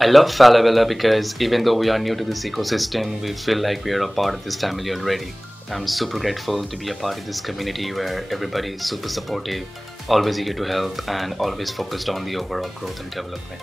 I love Falabella because even though we are new to this ecosystem, we feel like we are a part of this family already. I'm super grateful to be a part of this community where everybody is super supportive, always eager to help, and always focused on the overall growth and development.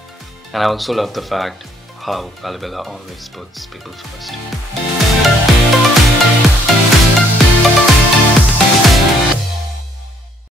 And I also love the fact how Falabella always puts people first.